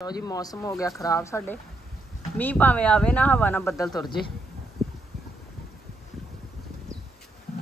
ਲੋ ਜੀ, ਮੌਸਮ ਹੋ ਗਿਆ ਖਰਾਬ ਸਾਡੇ। ਮੀਂਹ ਭਾਵੇਂ ਆਵੇ ਨਾ, ਹਵਾ ਨਾ ਬੱਦਲ ਤੁਰ ਜੇ।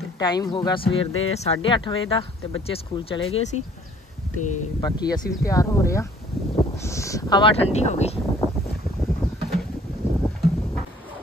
ਤੇ ਟਾਈਮ ਹੋ ਗਿਆ ਸਵੇਰ ਦੇ 8:30 ਵਜੇ ਦਾ, ਤੇ ਬੱਚੇ ਸਕੂਲ ਚਲੇ ਗਏ ਸੀ। ਤੇ ਬਾਕੀ ਅਸੀਂ ਵੀ ਤਿਆਰ ਹੋ ਰਹੇ ਆ ਹਵਾ ਠੰਡੀ ਹੋ ਗਈ।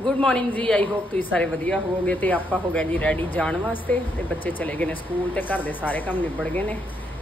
ਗੁੱਡ ਮਾਰਨਿੰਗ ਜੀ ਆਈ ਹੋਪ ਤੁਸੀਂ ਸਾਰੇ ਵਧੀਆ ਹੋਵੋਗੇ ਤੇ ਆਪਾਂ ਹੋ ਗਿਆ ਜੀ ਰੈਡੀ ਜਾਣ ਵਾਸਤੇ। ਤੇ ਬੱਚੇ ਚਲੇ ਗਏ ਨੇ ਸਕੂਲ ਤੇ ਘਰ ਦੇ ਸਾਰੇ ਕੰਮ ਨਿਬੜ ਗਏ ਨੇ।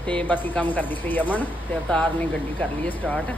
ਤੇ ਬਾਕੀ ਕੰਮ ਕਰਦੀ ਪਈ ਅਮਨ ਤੇ ਅਵਤਾਰ ਨੇ ਗੱਡੀ ਕਰ ਲਈ ਸਟਾਰਟ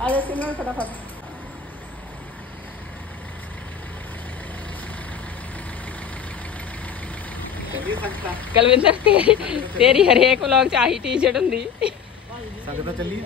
ਆ ਜਾ ਸਿਮਰਨ ਫਟਾਫਟ ਕਲਵਿੰਦਰ ਤੇਰੀ ਤੇਰੀ ਹਰੇਕ ਵਲੌਗ ਚ ਆਹੀ ਟੀ-ਸ਼ਰਟ ਹੁੰਦੀ। ਸੰਗਤਾਂ ਚੱਲੀ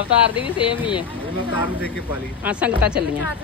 ਅਵਤਾਰ ਦੀ ਵੀ ਸੇਮ ਹੀ ਹੈ ਉਹਨਾਂ ਕਾਰ ਨੂੰ ਦੇਖ ਕੇ ਪਾ ਲਈ। ਹਾਂ ਸੰਗਤਾਂ ਚੱਲੀਆਂ।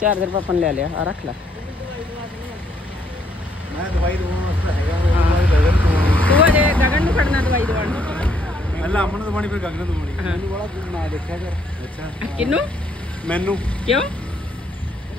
ਚਾਰਜਰ ਪਾਪਨ ਲੈ ਲਿਆ ਆ ਰੱਖ ਲੈ। ਮੈਂ ਦਵਾਈ ਦਵਾਉਣ ਵਾਸਤੇ ਹੈਗਾ ਉਹ ਦਵਾਈ ਗਗਨ ਦਵਾਉਣੀ ਤੂੰ ਅਜੇ ਗਗਨ ਨੂੰ ਖੜਨਾ ਦਵਾਈ ਦਵਾਉਣ। ਪਹਿਲਾਂ ਅਮਨ ਨੂੰ ਦਵਾਉਣੀ ਫਿਰ ਗਗਨ ਨੂੰ ਦਵਾਉਣੀ ਹਾਂ। ਮੈਨੂੰ ਬੜਾ ਨਾ ਦੇਖਿਆ ਕਰ। ਅੱਛਾ। ਕਿੰਨੂੰ ਮੈਨੂੰ। ਕਿਉਂ?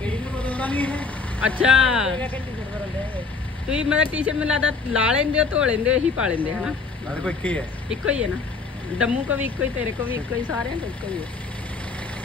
ਮੈਨੂੰ ਪਤਾ ਨਹੀਂ ਹੈ ਅੱਛਾ। ਤੁਸੀਂ ਮਤਲਬ ਟੀ-ਸ਼ਰਟ ਮੈਨੂੰ ਲੱਗਦਾ ਲਾ ਲੈਂਦੇ ਹੋ ਧੋ ਲੈਂਦੇ ਹੋ ਇਹੀ ਪਾ ਲੈਂਦੇ ਹਨਾ? ਨਾਲੇ ਕੋਈ ਕੀ ਹੈ ਇੱਕੋ ਹੀ ਹੈ ਨਾ? ਦਮੂ ਕੋ ਵੀ ਇੱਕੋ ਹੀ ਤੇਰੇ ਕੋ ਵੀ ਇੱਕੋ ਹੀ ਸਾਰਿਆਂ ਦਾ ਇੱਕੋ ਹੀ ਹੈ।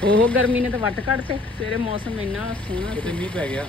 ਉਹ ਗਰਮੀ ਨੇ ਤਾਂ ਵੱਟ ਕੱਢਤੇ। ਸਵੇਰੇ ਮੌਸਮ ਇੰਨਾ ਸੋਹਣਾ ਕਿਤੇ ਸੀ ਮੀਂਹ ਪੈ ਗਿਆ।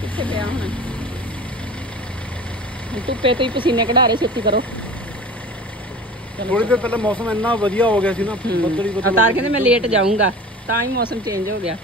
ਕਿੱਥੇ ਪਿਆ ਹੁਣ? ਹੁਣ ਧੁੱਪੇ ਤੋਂ ਹੀ ਪਸੀਨੇ ਕਢਾ ਰਹੇ ਛੇਤੀ ਕਰੋ। ਥੋੜੀ ਦੇਰ ਪਹਿਲਾਂ ਮੌਸਮ ਇੰਨਾ ਵਧੀਆ ਹੋ ਗਿਆ ਸੀ ਨਾ ਬੱਦਲ ਹੀ ਬੱਦਲ ਕਹਿੰਦੇ ਮੈਂ ਲੇਟ ਜਾਊਂਗਾ ਤਾਂ ਹੀ ਮੌਸਮ ਚੇਂਜ ਹੋ ਗਿਆ।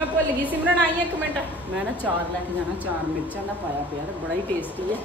ਮੈਂ ਭੁੱਲ ਗਈ ਸਿਮਰਨ ਆਈ ਇੱਕ ਮਿੰਟ। ਮੈਂ ਨਾ ਚਾਰ ਲੈ ਕੇ ਜਾਣਾ ਚਾਰ ਮਿਰਚਾਂ ਦਾ ਪਾਇਆ ਪਿਆ ਤੇ ਬੜਾ ਹੀ ਟੇਸਟੀ ਹੈ।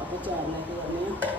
ਆਪਾਂ ਚਾਰ ਲੈ ਕੇ ਜਾਂਦੇ ਆ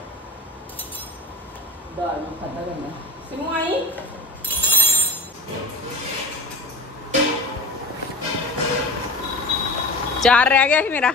ਦਾਲ ਨੂੰ ਖਾਦਾ ਕਰਨਾ। ਸਿਮੂ ਆਈ? ਚਾਰ ਰਹਿ ਗਿਆ ਸੀ ਮੇਰਾ।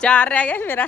ਚਾਰ ਰਹਿ ਗਿਆ ਸੀ ਮੇਰਾ।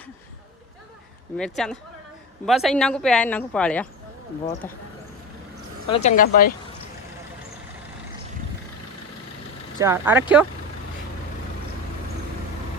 ਮਿਰਚਾਂ ਬਸ ਇੰਨਾ ਕੁ ਪਿਆ, ਇੰਨਾ ਕੁ ਪਾ ਲਿਆ। ਬਹੁਤ ਚਲੋ ਚੰਗਾ ਬਾਏ ਚਾਰ। ਆ ਰੱਖਿਓ।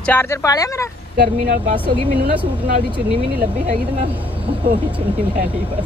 ਚਾਰਜਰ ਪਾ ਲਿਆ ਮੇਰਾ। ਗਰਮੀ ਨਾਲ ਬਸ ਹੋ ਗਈ। ਮੈਨੂੰ ਨਾ ਸੂਟ ਨਾਲ ਦੀ ਚੁੰਨੀ ਵੀ ਨਹੀਂ ਲੱਭੀ ਹੈਗੀ ਤੇ ਮੈਂ ਉਹੀ ਚੁੰਨੀ ਲੈ ਲਈ ਬਸ।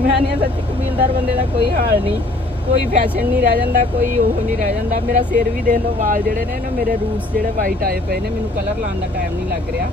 ਮੈਂ ਨਹੀਂ ਸੱਚੀ ਕਬੀਲਦਾਰ ਬੰਦੇ ਦਾ ਕੋਈ ਹਾਲ ਨਹੀਂ। ਕੋਈ ਫੈਸ਼ਨ ਨਹੀਂ ਰਹਿ ਜਾਂਦਾ, ਕੋਈ ਉਹ ਨਹੀਂ ਰਹਿ ਜਾਂਦਾ। ਮੇਰਾ ਸਿਰ ਵੀ ਦੇਖ ਲਓ, ਵਾਲ ਜਿਹੜੇ ਨੇ ਨਾ, ਮੇਰੇ ਰੂਟਸ ਜਿਹੜੇ ਵਾਈਟ ਆਏ ਪਏ ਨੇ, ਮੈਨੂੰ ਕਲਰ ਲਾਉਣ ਦਾ ਟਾਈਮ ਨਹੀਂ ਲੱਗ ਰਿਹਾ।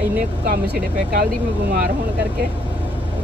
ਇੰਨੇ ਕੰਮ ਛਿੜੇ ਪਏ। ਕੱਲ ਦੀ ਮੈਂ ਬਿਮਾਰ ਹੋਣ ਕਰਕੇ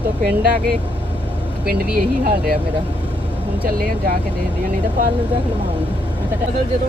ਤੋਂ ਪਿੰਡ ਆ ਕੇ, ਪਿੰਡ ਵੀ ਇਹੀ ਹਾਲ ਰਿਹਾ ਮੇਰਾ। ਹੁਣ ਚੱਲੇ ਆ, ਜਾ ਕੇ ਦੇਖਦੇ ਆ, ਨਹੀਂ ਤਾਂ ਪਾਰਲਰ ਜਾ ਕੇ ਲਵਾਉਂਗੀ। ਤਾਂ ਕਦੋਂ ਜਦੋਂ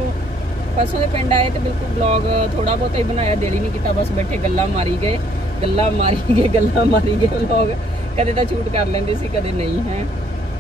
ਪਰਸੋਂ ਦੇ ਪਿੰਡ ਆਏ ਤੇ ਬਿਲਕੁਲ ਬਲੌਗ ਥੋੜਾ ਬਹੁਤਾ ਹੀ ਬਣਾਇਆ, ਦਿਲ ਹੀ ਨਹੀਂ ਕੀਤਾ, ਬਸ ਬੈਠੇ ਗੱਲਾਂ ਮਾਰੀ ਗਏ, ਗੱਲਾਂ ਮਾਰੀ ਗਏ, ਗੱਲਾਂ ਮਾਰੀ ਗਏ ਵਲੌਗ ਕਦੇ ਤਾਂ ਸ਼ੂਟ ਕਰ ਲੈਂਦੇ ਸੀ, ਕਦੇ ਨਹੀਂ, ਹੈ।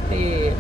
ਤੇ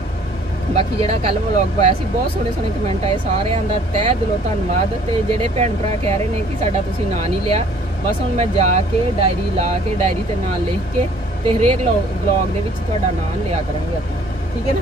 ਬਾਕੀ ਜਿਹੜਾ ਕੱਲ ਵਲੌਗ ਪਾਇਆ ਸੀ, ਬਹੁਤ ਸੋਹਣੇ ਸੋਹਣੇ ਕਮੈਂਟ ਆਏ ਸਾਰਿਆਂ ਦਾ, ਤਹਿ ਦਿਲੋਂ ਧੰਨਵਾਦ। ਤੇ ਜਿਹੜੇ ਭੈਣ ਭਰਾ ਕਹਿ ਰਹੇ ਨੇ ਕਿ ਸਾਡਾ ਤੁਸੀਂ ਨਾਂ ਨਹੀਂ ਲਿਆ, ਬਸ ਹੁਣ ਮੈਂ ਜਾ ਕੇ ਡਾਇਰੀ ਲਾ ਕੇ ਡਾਇਰੀ ਤੇ ਨਾਂ ਲਿਖ ਕੇ ਤੇ ਹਰੇਕ ਵਲੌਗ ਦੇ ਵਿੱਚ ਤੁਹਾਡਾ ਨਾਂ ਲਿਆ ਕਰਾਂਗੇ ਆਪਾਂ। ਠੀਕ ਹੈ ਨਾ?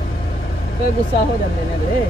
ਕੋਈ ਗੁੱਸਾ ਹੋ ਜਾਂਦੇ ਨੇ ਅਗਲੇ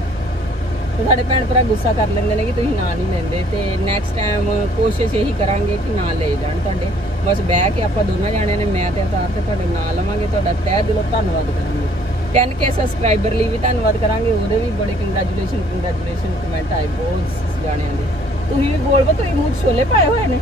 ਤੇ ਸਾਡੇ ਭੈਣ ਭਰਾ ਗੁੱਸਾ ਕਰ ਲੈਂਦੇ ਨੇ ਕਿ ਤੁਸੀਂ ਨਾਂ ਨਹੀਂ ਲੈਂਦੇ। ਤੇ ਨੈਕਸਟ ਟਾਈਮ ਕੋਸ਼ਿਸ਼ ਇਹੀ ਕਰਾਂਗੇ ਕਿ ਨਾਂ ਲੈ ਜਾਣ ਤੁਹਾਡੇ। ਬਸ ਬਹਿ ਕੇ ਆਪਾਂ ਦੋਨਾਂ ਜਾਣਿਆਂ ਨੇ, ਮੈਂ ਤੇ ਅਵਤਾਰ ਤੇ ਤੁਹਾਡੇ ਨਾਂ ਲਵਾਂਗੇ, ਤੁਹਾਡਾ ਤਹਿ ਦਿਲੋਂ ਧੰਨਵਾਦ ਕਰਾਂਗੇ। 10k ਸਬਸਕ੍ਰਾਈਬਰ ਲਈ ਵੀ ਧੰਨਵਾਦ ਕਰਾਂਗੇ ਉਹਦੇ ਵੀ ਬੜੇ ਕੰਗ੍ਰੈਚੁਲੇਸ਼ਨ ਕੰਗ੍ਰੈਚੁਲੇਸ਼ਨ ਕਮੈਂਟ ਆਏ ਬਹੁਤ ਜਾਣਿਆਂ ਦੇ। ਤੁਸੀਂ ਵੀ ਬੋਲ ਬੋ ਤੁਸੀਂ ਮੂੰਹ 'ਚ ਛੋਲੇ ਪਾਏ ਹੋਏ ਨੇ?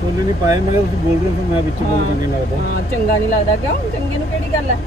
ਸੋਨੇ ਨਹੀਂ ਪਾਏ ਮੈਂ ਕਿਹਾ ਤੁਸੀਂ ਬੋਲ ਰਹੇ ਹੋ ਫਿਰ ਮੈਂ ਵਿੱਚ ਬੋਲ ਚੰਗੇ ਲੱਗਦਾ। ਹਾਂ ਚੰਗਾ ਨਹੀਂ ਲੱਗਦਾ ਕਿਉਂ? ਚੰਗੇ ਨੂੰ ਕਿਹੜੀ ਗੱਲ ਹੈ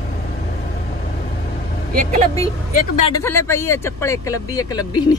ਇੱਕ ਲੱਭੀ ਇੱਕ ਬੈੱਡ ਥੱਲੇ ਪਈ ਹੈ ਚੱਪਲ ਇੱਕ ਲੱਭੀ ਇੱਕ ਲੱਭੀ ਨਹੀਂ।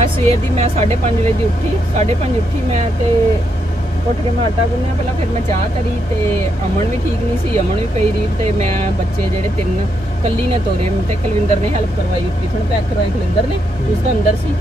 ਅੱਜ ਸਵੇਰ ਦੀ ਮੈਂ 5:30 ਵਜੇ ਉੱਠੀ 5:30 ਉੱਠੀ ਮੈਂ ਤੇ ਉੱਠ ਕੇ ਮੈਂ ਆਟਾ ਗੁੰਨਿਆ ਪਹਿਲਾਂ ਫਿਰ ਮੈਂ ਚਾਹ ਕਰੀ ਤੇ ਅਮਨ ਵੀ ਠੀਕ ਨਹੀਂ ਸੀ ਅਮਨ ਵੀ ਪਈ ਰੀਬ ਤੇ ਮੈਂ ਬੱਚੇ ਜਿਹੜੇ ਤਿੰਨ ਕੱਲੀ ਨੇ ਤੋਰੇ ਤੇ ਕੁਲਵਿੰਦਰ ਨੇ ਹੈਲਪ ਕਰਵਾਈ ਟਿਫਨ ਪੈਕ ਕਰਵਾਈ ਕੁਲਵਿੰਦਰ ਨੇ ਉਸ ਦਾ ਅੰਦਰ ਸੀ।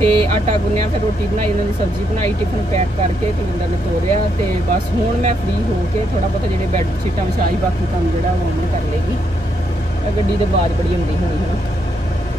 ਤੇ ਆਟਾ ਗੁੰਨਿਆ ਫਿਰ ਰੋਟੀ ਬਣਾਈ ਉਹਨਾਂ ਦੀ ਸਬਜ਼ੀ ਬਣਾਈ ਟਿਫਨ ਪੈਕ ਕਰਕੇ ਕੁਲਵਿੰਦਰ ਨੇ ਤੋਰਿਆ ਤੇ ਬਸ ਹੁਣ ਮੈਂ ਫ੍ਰੀ ਹੋ ਕੇ ਥੋੜਾ ਬਹੁਤਾ ਜਿਹੜੇ ਬੈੱਡ ਸ਼ੀਟਾਂ ਵਿਛਾਈ ਬਾਕੀ ਕੰਮ ਜਿਹੜਾ ਉਹ ਉਹਨੇ ਕਰ ਲੇਗੀ ਗੱਡੀ ਦੇ ਆਵਾਜ਼ ਬੜੀ ਹੁੰਦੀ ਹੋਣੀ ਹੈ ਨਾ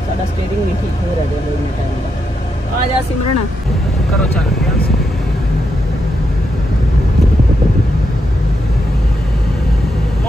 ਸਾਡਾ ਸਟੀਅਰਿੰਗ ਨਹੀਂ ਠੀਕ ਹੋ ਰਿਹਾ ਜੇ ਇੰਨੇ ਟਾਈਮ ਦਾ। ਆ ਜਾ ਸਿਮਰਨ। ਕਰੋ ਚੱਲ ਪਿਆ।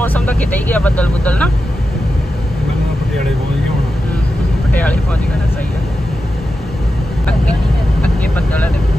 ਮੌਸਮ ਤਾਂ ਕਿਤੇ ਹੀ ਗਿਆ ਬੱਦਲ ਬੁੱਦਲ ਨਾ। ਮੈਨੂੰ ਪਟਿਆਲੇ ਪਹੁੰਚ ਗਏ ਹੁਣ। ਹਮ, ਪਟਿਆਲੇ ਪਹੁੰਚ ਗਿਆ ਨਾ ਸਹੀ ਹੈ ਅੱਗੇ ਅੱਗੇ ਬੱਦਲ ਹੈ ਦੇਖੋ।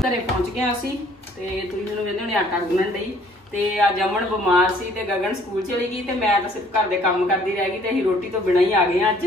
ਘਰੇ ਪਹੁੰਚ ਗਏ ਅਸੀਂ ਤੇ ਤੁਸੀਂ ਮੈਨੂੰ ਕਹਿੰਦੇ ਹੋਣੇ ਆਟਾ ਗੁੰਨਣ ਲਈ। ਤੇ ਅੱਜ ਅਮਨ ਬਿਮਾਰ ਸੀ ਤੇ ਗਗਨ ਸਕੂਲ ਚਲੀ ਗਈ ਤੇ ਮੈਂ ਤਾਂ ਸਿਰਫ ਘਰ ਦੇ ਕੰਮ ਕਰਦੀ ਰਹਿ ਗਈ ਤੇ ਅਸੀਂ ਰੋਟੀ ਤੋਂ ਬਿਨਾਂ ਹੀ ਆ ਗਏ ਅੱਜ।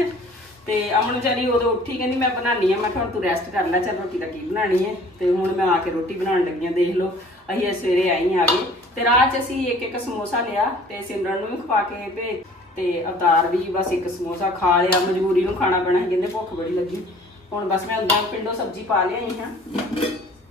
ਤੇ ਅਮਨ ਵਿਚਾਰੀ ਉਦੋਂ ਉੱਠੀ ਕਹਿੰਦੀ, ਮੈਂ ਬਣਾਉਣੀ ਆ। ਮੈਂ ਕਿਹਾ, ਹੁਣ ਤੂੰ ਰੈਸਟ ਕਰ ਲੈ, ਚੱਲ ਰੋਟੀ ਦਾ ਕੀ ਬਣਾਣੀ ਹੈ? ਤੇ ਹੁਣ ਮੈਂ ਆ ਕੇ ਰੋਟੀ ਬਣਾਉਣ ਲੱਗੀ ਆ ਦੇਖ ਲਓ, ਅਸੀਂ ਅੱਜ ਸਵੇਰੇ ਆਈ ਆ ਗਏ ਤੇ ਰਾਹ 'ਚ ਅਸੀਂ ਇੱਕ ਇੱਕ ਸਮੋਸਾ ਲਿਆ ਤੇ ਸਿਮਰਨ ਨੂੰ ਵੀ ਖਵਾ ਕੇ ਭੇਜ ਤੇ ਅਵਤਾਰ ਵੀ ਬਸ ਇੱਕ ਸਮੋਸਾ ਖਾ ਲਿਆ, ਮਜਬੂਰੀ ਨੂੰ ਖਾਣਾ ਪੈਣਾ ਸੀ, ਕਹਿੰਦੇ ਭੁੱਖ ਬੜੀ ਲੱਗੀ। ਹੁਣ ਬਸ ਮੈਂ ਉਦਾਂ ਪਿੰਡੋਂ ਸਬਜ਼ੀ ਪਾ ਲਿਆਈ ਹਾਂ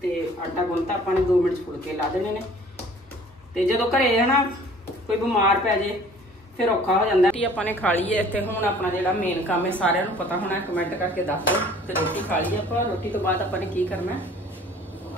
ਤੇ ਆਟਾ ਗੁੰਨਤਾ ਆਪਾਂ ਨੇ 2 ਮਿੰਟ 'ਚ ਫੁਲਕੇ ਲਾ ਦੇਣੇ ਨੇ। ਤੇ ਜਦੋਂ ਘਰੇ ਹਨਾ ਕੋਈ ਬਿਮਾਰ ਪੈ ਜੇ ਫਿਰ ਔਖਾ ਹੋ ਜਾਂਦਾ। ਰੋਟੀ ਆਪਾਂ ਨੇ ਖਾ ਲਈ ਹੈ ਇੱਥੇ। ਹੁਣ ਆਪਣਾ ਜਿਹੜਾ ਮੇਨ ਕੰਮ ਹੈ, ਸਾਰਿਆਂ ਨੂੰ ਪਤਾ ਹੋਣਾ ਕਮੈਂਟ ਕਰਕੇ ਦੱਸ ਦਿਓ ਤੇ ਰੋਟੀ ਖਾ ਲਈ ਆਪਾਂ। ਰੋਟੀ ਤੋਂ ਬਾਅਦ ਆਪਾਂ ਨੇ ਕੀ ਕਰਨਾ?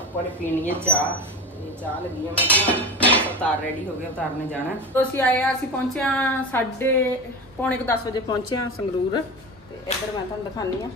ਆਪਾਂ ਨੇ ਪੀਣੀ ਹੈ ਚਾਹ। ਤੇ ਚਾਹ ਲੱਗੀ ਹੈ ਮੈਂ ਬਣਾਉਣ। ਰੈਡੀ ਹੋ ਗਿਆ, ਅਵਤਾਰ ਜਾਣਾ। ਅਸੀਂ ਆਏ ਆ ਅਸੀਂ ਪਹੁੰਚੇ ਆ ਸਾਢੇ ਪੌਣੇ ਕੁ 10 ਵਜੇ ਪਹੁੰਚੇ ਆ ਸੰਗਰੂਰ। ਤੇ ਇੱਧਰ ਮੈਂ ਤੁਹਾਨੂੰ ਦਿਖਾਨੀ ਆ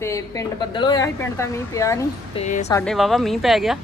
ਤੇ ਪਿੰਡ ਬੱਦਲ ਹੋਇਆ ਸੀ, ਪਿੰਡ ਤਾਂ ਮੀਂਹ ਪਿਆ ਨਹੀਂ ਤੇ ਸਾਡੇ ਵਾਵਾ ਮੀਂਹ ਪੈ ਗਿਆ।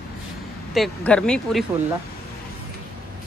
ਤੇ ਗਰਮੀ ਪੂਰੀ ਫੁੱਲ ਆ।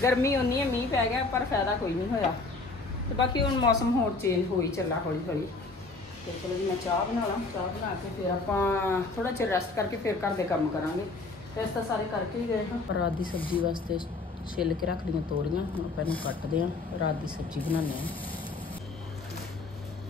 ਗਰਮੀ ਉਨੀ ਹੈ, ਮੀਂਹ ਪੈ ਗਿਆ, ਪਰ ਫਾਇਦਾ ਕੋਈ ਨਹੀਂ ਹੋਇਆ। ਤੇ ਬਾਕੀ ਹੁਣ ਮੌਸਮ ਹੋਰ ਚੇਂਜ ਹੋਈ ਚੱਲਾ ਹੌਲੀ ਹੌਲੀ। ਤੇ ਚਲੋ ਜੀ ਮੈਂ ਚਾਹ ਬਣਾ ਲਾਂ ਚਾਹ ਬਣਾ ਕੇ ਫਿਰ ਆਪਾਂ ਥੋੜਾ ਚਿਰ ਰੈਸਟ ਕਰਕੇ ਫਿਰ ਘਰ ਦੇ ਕੰਮ ਕਰਾਂਗੇ। ਰੈਸਟ ਤਾਂ ਸਾਰੇ ਕਰਕੇ ਹੀ ਗਏ ਹਾਂ। ਰਾਤ ਦੀ ਸਬਜ਼ੀ ਵਾਸਤੇ ਛਿੱਲ ਕੇ ਰੱਖ ਲਈਆਂ ਤੋਰੀਆਂ ਹੁਣ ਆਪਾਂ ਇਹਨੂੰ ਕੱਟਦੇ ਆਂ ਰਾਤ ਦੀ ਸਬਜ਼ੀ ਬਣਾਉਂਦੇ ਆਂ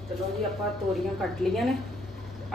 ਚਲੋ ਜੀ ਆਪਾਂ ਤੋਰੀਆਂ ਕੱਟ ਲਈਆਂ ਨੇ।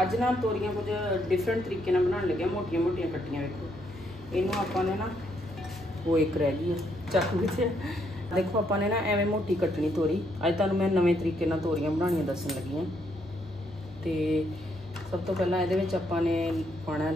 ਅੱਜ ਨਾ ਤੋਰੀਆਂ ਕੁਝ ਡਿਫਰੈਂਟ ਤਰੀਕੇ ਨਾਲ ਬਣਾਉਣ ਲੱਗਿਆ ਮੋਟੀਆਂ ਮੋਟੀਆਂ ਕੱਟੀਆਂ ਵੇਖੋ। ਇਹਨੂੰ ਆਪਾਂ ਨੇ ਨਾ ਉਹ ਇੱਕ ਰਹਿ ਗਈ ਹੈ ਚਾਕੂ ਆ? ਦੇਖੋ, ਆਪਾਂ ਨੇ ਨਾ ਐਵੇਂ ਮੋਟੀ ਕੱਟਣੀ ਤੋਰੀ। ਅੱਜ ਤੁਹਾਨੂੰ ਮੈਂ ਨਵੇਂ ਤਰੀਕੇ ਨਾਲ ਤੋਰੀਆਂ ਬਣਾਉਣੀਆਂ ਦੱਸਣ ਲੱਗੀ ਹਾਂ। ਤੇ ਸਭ ਤੋਂ ਪਹਿਲਾਂ ਇਹਦੇ ਵਿੱਚ ਆਪਾਂ ਨੇ ਪਾਣਾ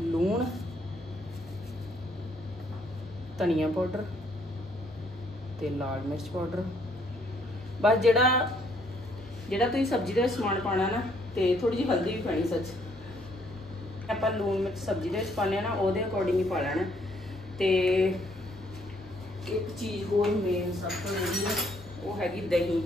ਲੂਣ, ਧਨੀਆ ਪਾਊਡਰ ਤੇ ਲਾਲ ਮਿਰਚ ਪਾਊਡਰ। ਬਸ ਜਿਹੜਾ ਜਿਹੜਾ ਤੁਸੀਂ ਸਬਜ਼ੀ ਦੇ ਵਿੱਚ ਸਮਾਨ ਪਾਣਾ ਨਾ, ਤੇ ਥੋੜੀ ਜਿਹੀ ਹਲਦੀ ਵੀ ਪਾਣੀ ਸੱਚ। ਆਪਾਂ ਲੂਣ ਮਿਰਚ ਸਬਜ਼ੀ ਦੇ ਵਿੱਚ ਪਾਣੇ ਆ ਨਾ, ਉਹਦੇ ਅਕੋਰਡਿੰਗ ਹੀ ਪਾ ਲੈਣਾ। ਤੇ ਇੱਕ ਚੀਜ਼ ਹੋਰ ਮੇਨ ਸਭ ਤੋਂ ਜਿਹੜੀ ਹੈ ਉਹ ਹੈਗੀ ਦਹੀਂ।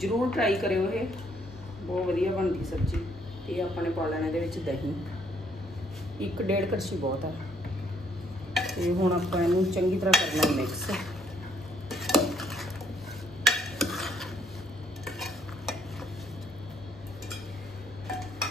ਜ਼ਰੂਰ ਟਰਾਈ ਕਰਿਓ ਇਹ। ਬਹੁਤ ਵਧੀਆ ਬਣਦੀ ਸਬਜ਼ੀ। ਇਹ ਆਪਾਂ ਨੇ ਪਾ ਲੈਣਾ ਇਹਦੇ ਵਿੱਚ ਦਹੀਂ। ਇੱਕ ਡੇਢ ਕੜਛੀ ਬਹੁਤ ਆ। ਤੇ ਹੁਣ ਆਪਾਂ ਇਹਨੂੰ ਚੰਗੀ ਤਰ੍ਹਾਂ ਕਰਨਾ ਮਿਕਸ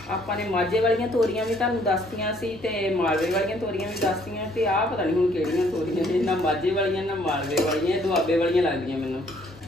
ਆਪਾਂ ਨੇ ਮਾਝੇ ਵਾਲੀਆਂ ਤੋਰੀਆਂ ਵੀ ਤੁਹਾਨੂੰ ਦੱਸਤੀਆਂ ਸੀ ਤੇ ਮਾਲਵੇ ਵਾਲੀਆਂ ਤੋਰੀਆਂ ਵੀ ਦੱਸਤੀਆਂ ਤੇ ਆਹ ਪਤਾ ਨਹੀਂ ਹੁਣ ਕਿਹੜੀਆਂ ਤੋਰੀਆਂ ਨੇ, ਨਾ ਮਾਝੇ ਵਾਲੀਆਂ, ਨਾ ਮਾਲਵੇ ਵਾਲੀਆਂ ਦੁਆਬੇ ਵਾਲੀਆਂ ਲੱਗਦੀਆਂ ਮੈਨੂੰ।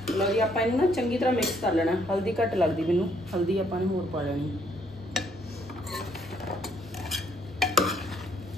ਲਓ ਜੀ, ਆਪਾਂ ਇਹਨੂੰ ਨਾ ਚੰਗੀ ਤਰ੍ਹਾਂ ਮਿਕਸ ਕਰ ਲੈਣਾ। ਹਲਦੀ ਘੱਟ ਲੱਗਦੀ ਮੈਨੂੰ, ਹਲਦੀ ਆਪਾਂ ਨੇ ਹੋਰ ਪਾ ਲੈਣੀ।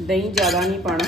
ਦਹੀਂ ਜ਼ਿਆਦਾ ਨਹੀਂ ਪਾਣਾ।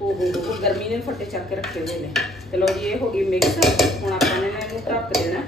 ਹੋ ਹੋ ਗਰਮੀ ਨੇ ਫੱਟੇ ਚੱਕ ਕੇ ਰੱਖੇ ਹੋਏ ਨੇ। ਤੇ ਲਓ ਜੀ, ਇਹ ਹੋ ਗਈ ਮਿਕਸ ਹੁਣ ਆਪਾਂ ਨੇ ਇਹਨੂੰ ਢੱਕ ਦੇਣਾ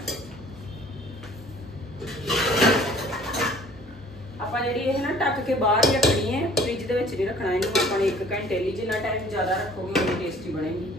ਆਪਾਂ ਜਿਹੜੀ ਇਹ ਨਾ ਟੱਕ ਕੇ ਬਾਹਰ ਹੀ ਰੱਖਣੀ ਹੈ ਫ੍ਰਿਜ ਦੇ ਵਿੱਚ ਨਹੀਂ ਰੱਖਣਾ ਇਹਨੂੰ। ਆਪਾਂ ਨੇ 1 ਘੰਟੇ ਲਈ ਜਿੰਨਾ ਟਾਈਮ ਜ਼ਿਆਦਾ ਰੱਖੋਗੇ, ਉਨੀ ਟੇਸਟੀ ਬਣੇਗੀ।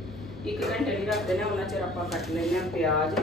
1 ਘੰਟੇ ਲਈ ਰੱਖ ਦੇਣਾ ਉਹਨਾਂ ਚਿਰ ਆਪਾਂ ਕੱਟ ਲੈਣੇ ਆ ਪਿਆਜ਼।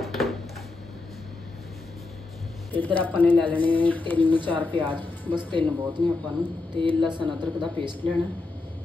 ਇੱਧਰ ਆਪਾਂ ਨੇ ਲੈ ਲੈਣੇ ਤਿੰਨ ਚਾਰ ਪਿਆਜ਼। ਬਸ ਤਿੰਨ ਬਹੁਤ ਨੇ ਆਪਾਂ ਨੂੰ। ਤੇ ਲਸਣ, ਅਦਰਕ ਦਾ ਪੇਸਟ ਲੈਣਾ।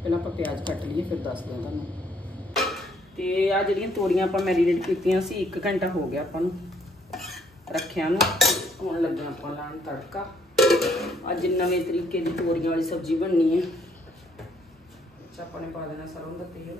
ਪਹਿਲਾਂ ਆਪਾਂ ਪਿਆਜ਼ ਕੱਟ ਲਈਏ, ਫਿਰ ਦੱਸਦੇ ਹਾਂ ਤੁਹਾਨੂੰ। ਤੇ ਆ ਜਿਹੜੀਆਂ ਤੋਰੀਆਂ ਆਪਾਂ ਮੈਰੀਨੇਟ ਕੀਤੀਆਂ ਸੀ 1 ਘੰਟਾ ਹੋ ਗਿਆ ਆਪਾਂ ਨੂੰ ਰੱਖਿਆ ਨੂੰ। ਹੁਣ ਲੱਗੇ ਆਪਾਂ ਲਾਣ ਤੜਕਾ। ਅੱਜ ਨਵੇਂ ਤਰੀਕੇ ਦੀ ਤੋਰੀਆਂ ਵਾਲੀ ਸਬਜ਼ੀ ਬਣਨੀ ਹੈ। ਵਿੱਚ ਆਪਾਂ ਨੇ ਪਾ ਦੇਣਾ ਸਰੋਂ ਦਾ ਤੇਲ।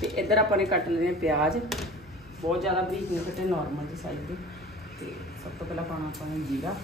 ਤੇ ਇੱਧਰ ਆਪਾਂ ਨੇ ਕੱਟ ਲੈਣੇ ਪਿਆਜ਼। ਬਹੁਤ ਜ਼ਿਆਦਾ ਬਰੀਕ ਨਹੀਂ ਕੱਟੇ ਨਾਰਮਲ ਜਿਹੇ ਸਾਈਜ਼ ਦੇ। ਤੇ ਸਭ ਤੋਂ ਪਹਿਲਾਂ ਪਾਣਾ ਆਪਾਂ ਨੇ ਜੀਰਾ।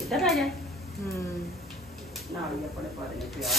ਇੱਧਰ ਆ ਜਾ ਹੂੰ। ਨਾਲ ਹੀ ਆਪਾਂ ਨੇ ਪਾ ਦੇਣੇ ਪਿਆਜ਼।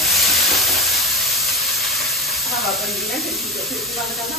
ਹਵਾ ਪੰਦੀ ਨਾ ਫਿਰ ਕੀ ਬੰਦ ਕਰਨਾ।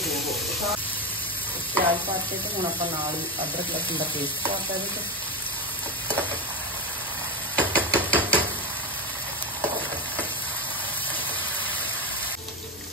ਓ ਹੋ ਹੋ ਪਿਆਜ਼ ਪਾਤੇ ਤੇ ਹੁਣ ਆਪਾਂ ਨਾਲ ਹੀ ਅਦਰਕ ਲਸਣ ਦਾ ਪੇਸਟ ਪਾਤਾ ਵਿੱਚ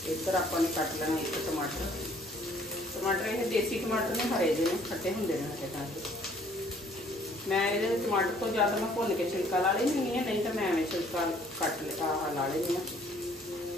ਇੱਧਰ ਆਪਾਂ ਨੇ ਕੱਟ ਲੈਣਾ ਇੱਕ ਟਮਾਟਰ। ਟਮਾਟਰ ਇਹ ਦੇਸੀ ਟਮਾਟਰ ਨੇ, ਹਰੇ ਜਿਹੇ ਨੇ, ਖੱਟੇ ਹੁੰਦੇ ਨੇ ਹਰੇ ਤਾਂ। ਮੈਂ ਇਹਦੇ ਟਮਾਟਰ ਤੋਂ ਜ਼ਿਆਦਾ ਮੈਂ ਭੁੰਨ ਕੇ ਛਿਲਕਾ ਲਾ ਲੈਂਦੀ ਹੁੰਦੀ ਹਾਂ, ਨਹੀਂ ਤਾਂ ਮੈਂ ਐਵੇਂ ਛਿਲਕਾ ਕੱਟ ਲਿਆ ਲਾ ਲੈਂਦੀ ਹਾਂ।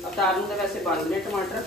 ਅਵਤਾਰ ਨੂੰ ਤਾਂ ਵੈਸੇ ਬੰਦ ਨੇ ਟਮਾਟਰ।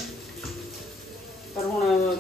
ਪਰ ਹੁਣ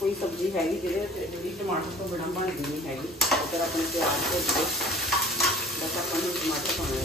ਕੋਈ ਸਬਜ਼ੀ ਹੈਗੀ ਜਿਹਦੇ ਵਿੱਚ ਜਿਹੜੀ ਟਮਾਟਰ ਤੋਂ ਬਿਨਾਂ ਬਣਦੀ ਨਹੀਂ ਹੈਗੀ ਉੱਧਰ ਆਪਣੇ ਪਿਆਜ਼ ਭੁੱਜ ਕੇ ਬਸ ਆਪਾਂ ਨੂੰ ਟਮਾਟਰ ਪਾਉਣਾ ਹੈ।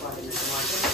ਪਾ ਦੇਣਾ ਟਮਾਟਰ।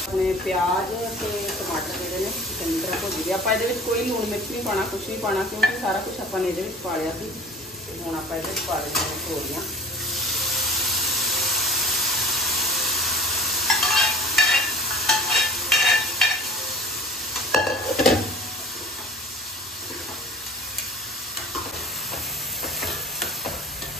ਆਪਣੇ ਪਿਆਜ਼ ਤੇ ਟਮਾਟਰ ਜਿਹੜੇ ਨੇ, ਚੰਗੀ ਤਰ੍ਹਾਂ ਭੁੱਜ ਗਏ ਆਪਾਂ ਇਹਦੇ ਵਿੱਚ ਕੋਈ ਲੂਣ ਮਿਰਚ ਨਹੀਂ ਪਾਣਾ ਕੁਝ ਨਹੀਂ ਪਾਣਾ ਕਿਉਂਕਿ ਸਾਰਾ ਕੁਝ ਆਪਾਂ ਨੇ ਇਹਦੇ ਵਿੱਚ ਪਾ ਲਿਆ ਸੀ। ਹੁਣ ਆਪਾਂ ਇਹਦੇ ਵਿੱਚ ਪਾ ਦੇਣਾ ਤੋਰੀਆਂ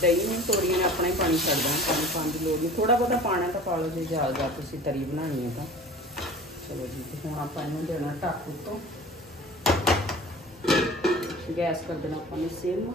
ਦਹੀਂ ਨੂੰ ਤੋਰੀਆਂ ਨੇ ਆਪਣਾ ਹੀ ਪਾਣੀ ਛੱਡ ਦੇਣਾ ਪਾਣੀ ਪਾਉਣ ਦੀ ਲੋੜ ਨਹੀਂ। ਥੋੜਾ ਬਹੁਤਾ ਪਾਣਾ ਤਾਂ ਪਾ ਲਓ ਜੇ ਜ਼ਿਆਦਾ ਤੁਸੀਂ, ਤਰੀ ਬਣਾਉਣੀ ਹੈ ਤਾਂ। ਚਲੋ ਜੀ, ਤੇ ਹੁਣ ਆਪਾਂ ਇਹਨੂੰ ਦੇਣਾ ਢੱਕ ਉੱਤੋਂ। ਗੈਸ ਕਰ ਦੇਣਾ ਆਪਾਂ ਨੇ ਸਿਮ।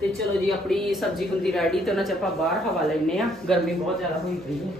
ਤੇ ਚਲੋ ਜੀ, ਆਪਣੀ ਸਬਜ਼ੀ ਹੁੰਦੀ ਰੈਡੀ ਤੇ ਉਹਨਾਂ ਚ ਆਪਾਂ ਬਾਹਰ ਹਵਾ ਲੈਣੇ ਆ ਗਰਮੀ ਬਹੁਤ ਜ਼ਿਆਦਾ ਹੋਈ ਪਈ ਹੈ।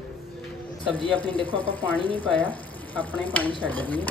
ਸਬਜ਼ੀ ਆਪਣੀ ਦੇਖੋ, ਆਪਾਂ ਪਾਣੀ ਨਹੀਂ ਪਾਇਆ। ਆਪਣਾ ਹੀ ਪਾਣੀ ਛੱਡ ਰਹੀ ਹੈ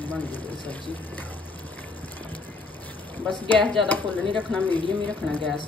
ਬਣ ਗਈ ਇਹ ਸਬਜ਼ੀ। ਬਸ ਗੈਸ ਜ਼ਿਆਦਾ ਫੁੱਲ ਨਹੀਂ ਰੱਖਣਾ, ਮੀਡੀਅਮ ਹੀ ਰੱਖਣਾ ਗੈਸ।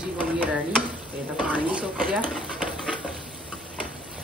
ਜੀ ਹੋ ਗਈ ਰੈਡੀ ਇਹਦਾ ਪਾਣੀ ਸੁੱਕ ਗਿਆ।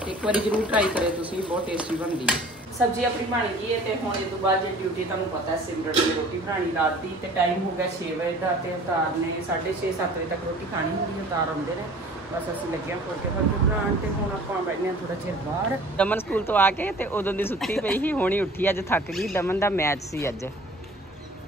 ਇੱਕ ਵਾਰੀ ਜ਼ਰੂਰ ਟਰਾਈ ਕਰਿਓ ਤੁਸੀਂ, ਬਹੁਤ ਟੇਸਟੀ ਬਣਦੀ ਹੈ। ਸਬਜ਼ੀ ਆਪਣੀ ਬਣ ਗਈ ਹੈ ਤੇ ਹੁਣ ਇਹ ਤੋਂ ਬਾਅਦ ਜੇ ਡਿਊਟੀ ਤੁਹਾਨੂੰ ਪਤਾ ਹੈ ਸਿਮਰਨ ਦੀ ਰੋਟੀ ਬਣਾਣੀ ਰਾਤ ਦੀ ਤੇ ਟਾਈਮ ਹੋ ਗਿਆ 6 ਵਜੇ ਦਾ ਤੇ ਅਵਤਾਰ ਨੇ 6:30 7 ਵਜੇ ਤੱਕ ਰੋਟੀ ਖਾਣੀ ਹੁੰਦੀ ਹੈ ਅਵਤਾਰ ਆਉਂਦੇ ਨੇ। ਬਸ ਅਸੀਂ ਲੱਗੇ ਹਾਂ ਫੁਲਕੇ ਫੁਲਕੇ ਬਣਾਉਣ ਤੇ ਹੁਣ ਆਪਾਂ ਬੈਠੇ ਹਾਂ ਥੋੜਾ ਚਿਰ ਬਾਹਰ। ਦਮਨ ਸਕੂਲ ਤੋਂ ਆ ਕੇ ਤੇ ਉਦੋਂ ਦੀ ਸੁੱਤੀ ਪਈ ਸੀ ਹੁਣੀ ਉੱਠੀ ਅੱਜ ਥੱਕ ਗਈ। ਦਮਨ ਦਾ ਮੈਚ ਸੀ ਅੱਜ।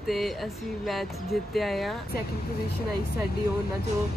ਤੇ ਅਸੀਂ ਮੈਚ ਜਿੱਤੇ ਆਏ ਆ। ਸੈਕਿੰਡ ਪੋਜੀਸ਼ਨ ਆਈ ਸਾਡੀ ਉਹਨਾਂ ਚੋਂ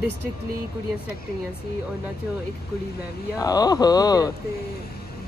ਡਿਸਟ੍ਰਿਕਟ ਲਈ ਕੁੜੀਆਂ ਸਿਲੈਕਟ ਹੋਈਆਂ ਸੀ। ਉਹਨਾਂ ਚੋਂ ਇੱਕ ਕੁੜੀ ਮੈਂ ਵੀ ਆ। ਓਹੋ। ਤੇ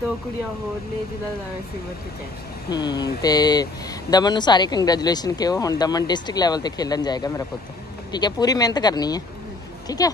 ਦੋ ਕੁੜੀਆਂ ਹੋਰ ਨੇ ਜਿਨ੍ਹਾਂ ਦਾ ਨਾਮ ਸਿਮਰ ਤੇ ਚੈਂਸ਼ ਹੂੰ ਤੇ ਦਮਨ ਨੂੰ ਸਾਰੇ ਕੰਗ੍ਰੈਚੁਲੇਸ਼ਨ ਕਿਹੋ ਹੁਣ ਦਮਨ ਡਿਸਟ੍ਰਿਕਟ ਲੈਵਲ ਤੇ ਖੇਲਣ ਜਾਏਗਾ ਮੇਰਾ ਪੁੱਤ। ਠੀਕ ਹੈ ਪੂਰੀ ਮਿਹਨਤ ਕਰਨੀ ਹੈ। ਠੀਕ ਹੈ।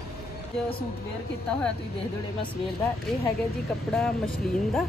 ਜੋ ਸੂਟ ਵੇਅਰ ਕੀਤਾ ਹੋਇਆ, ਤੁਸੀਂ ਦੇਖਦੇ ਹੋਣੇ ਮੈਂ ਸਵੇਰ ਦਾ। ਇਹ ਹੈਗਾ ਜੀ ਕੱਪੜਾ ਮਸ਼ਲੀਨ ਦਾ,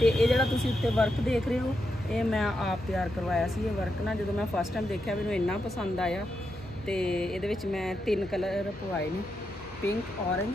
ਤੇ ਇਹ ਜਿਹੜਾ ਤੁਸੀਂ ਉੱਤੇ ਵਰਕ ਦੇਖ ਰਹੇ ਹੋ, ਇਹ ਮੈਂ ਆਪ ਤਿਆਰ ਕਰਵਾਇਆ ਸੀ ਇਹ ਵਰਕ ਨਾ ਜਦੋਂ ਮੈਂ ਫਸਟ ਟਾਈਮ ਦੇਖਿਆ, ਮੈਨੂੰ ਇੰਨਾ ਪਸੰਦ ਆਇਆ, ਤੇ ਇਹਦੇ ਵਿੱਚ ਮੈਂ ਤਿੰਨ ਕਲਰ ਪਵਾਏ ਨੇ ਪਿੰਕ ਔਰੰਜ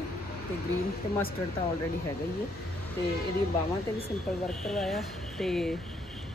ਤੇ ਗ੍ਰੀਨ ਤੇ ਮਸਟਰਡ ਤਾਂ ਆਲਰੇਡੀ ਹੈਗਾ ਹੀ ਹੈ। ਤੇ ਇਹਦੀ ਬਾਹਾਂ ਤੇ ਵੀ ਸਿੰਪਲ ਵਰਕ ਕਰਵਾਇਆ, ਤੇ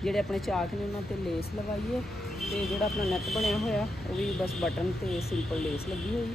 ਜਿਹੜੇ ਆਪਣੇ ਚਾਕ ਨੇ ਉਹਨਾਂ ਤੇ ਲੇਸ ਲਵਾਈਏ ਹੈ, ਤੇ ਜਿਹੜਾ ਆਪਣਾ ਨੈਕ ਬਣਿਆ ਹੋਇਆ, ਉਹ ਵੀ ਬਸ ਬਟਨ ਤੇ ਸਿੰਪਲ ਲੇਸ ਲੱਗੀ ਹੋਈ।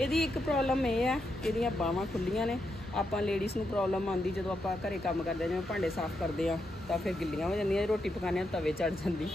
ਇਹਦੀ ਇੱਕ ਪ੍ਰੋਬਲਮ ਇਹ ਆ ਕਿ ਇਹਦੀਆਂ ਬਾਹਾਂ ਖੁੱਲੀਆਂ ਨੇ। ਆਪਾਂ ਲੇਡੀਜ਼ ਨੂੰ ਪ੍ਰੋਬਲਮ ਆਉਂਦੀ ਜਦੋਂ ਆਪਾਂ ਘਰੇ ਕੰਮ ਕਰਦੇ ਹਾਂ ਜਿਵੇਂ ਭਾਂਡੇ ਸਾਫ਼ ਕਰਦੇ ਆ, ਤਾਂ ਫਿਰ ਗਿੱਲੀਆਂ ਹੋ ਜਾਂਦੀਆਂ, ਰੋਟੀ ਪਕਾਉਂਦੇ ਆ, ਤਵੇ ਚੜ ਜਾਂਦੀ।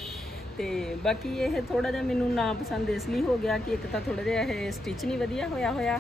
ਤੇ ਬਾਕੀ ਇਹ ਥੋੜਾ ਜਿਹਾ ਮੈਨੂੰ ਨਾ ਪਸੰਦ ਇਸ ਲਈ ਹੋ ਗਿਆ ਕਿ ਇੱਕ ਤਾਂ ਥੋੜਾ ਜਿਹਾ ਇਹ ਸਟਿਚ ਨਹੀਂ ਵਧੀਆ ਹੋਇਆ ਹੋਇਆ,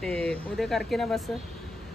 ਤੇ ਉਹਦੇ ਕਰਕੇ ਨਾ ਬਸ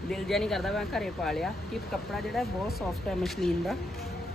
ਦਿਲ ਜਿਹਾ ਨਹੀਂ ਕਰਦਾ ਮੈਂ ਘਰੇ ਪਾ ਲਿਆ ਕਿ ਕੱਪੜਾ ਜਿਹੜਾ ਬਹੁਤ ਸੌਫਟ ਹੈ ਮਸ਼ਲੀਨ ਦਾ।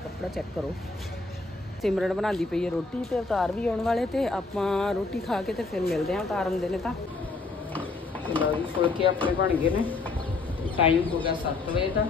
ਕੱਪੜਾ ਚੈੱਕ ਕਰੋ। ਸਿਮਰਨ ਬਣਾਉਂਦੀ ਪਈ ਹੈ ਰੋਟੀ ਤੇ ਉਤਾਰ ਵੀ ਆਉਣ ਵਾਲੇ ਤੇ ਆਪਾਂ ਰੋਟੀ ਖਾ ਕੇ ਤੇ ਫਿਰ ਮਿਲਦੇ ਆਂ ਉਤਾਰਨ ਦੇ ਨੇ ਤਾਂ। ਤੇ ਲਓ ਜੀ ਫੁਲਕੇ ਆਪਣੇ ਬਣ ਗਏ ਨੇ। ਟਾਈਮ ਹੋ ਗਿਆ 7 ਵਜੇ ਦਾ।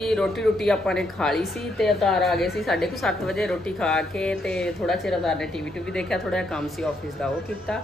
ਇਹ ਰੋਟੀ ਰੋਟੀ ਆਪਾਂ ਨੇ ਖਾ ਲਈ ਸੀ ਤੇ ਅਵਤਾਰ ਆ ਗਏ ਸੀ ਸਾਡੇ ਕੋ 7 ਵਜੇ ਰੋਟੀ ਖਾ ਕੇ ਤੇ ਥੋੜਾ ਚਿਰ ਅਵਤਾਰ ਨੇ ਟੀਵੀ ਟੂਵੀ ਦੇਖਿਆ ਥੋੜਾ ਜਿਹਾ ਕੰਮ ਸੀ ਆਫਿਸ ਦਾ ਉਹ ਕੀਤਾ।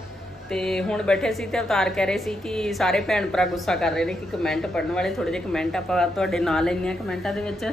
ਤੇ ਹੁਣ ਬੈਠੇ ਸੀ ਤੇ ਅਵਤਾਰ ਕਹਿ ਰਹੇ ਸੀ ਕਿ ਸਾਰੇ ਭੈਣ ਭਰਾ ਗੁੱਸਾ ਕਰ ਰਹੇ ਨੇ ਕਿ ਕਮੈਂਟ ਪੜਨ ਵਾਲੇ ਥੋੜੇ ਜਿਹੇ ਕਮੈਂਟ ਆਪਾਂ ਤੁਹਾਡੇ ਨਾਂ ਲੈਣੇ ਆ ਕਮੈਂਟਾਂ ਦੇ ਵਿੱਚ।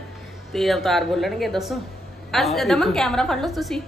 ਤੇ ਅਵਤਾਰ ਬੋਲਣਗੇ ਦੱਸੋ। ਅੱਜ ਦਮਨ ਕੈਮਰਾ ਫੜ ਲਓ ਤੁਸੀਂ।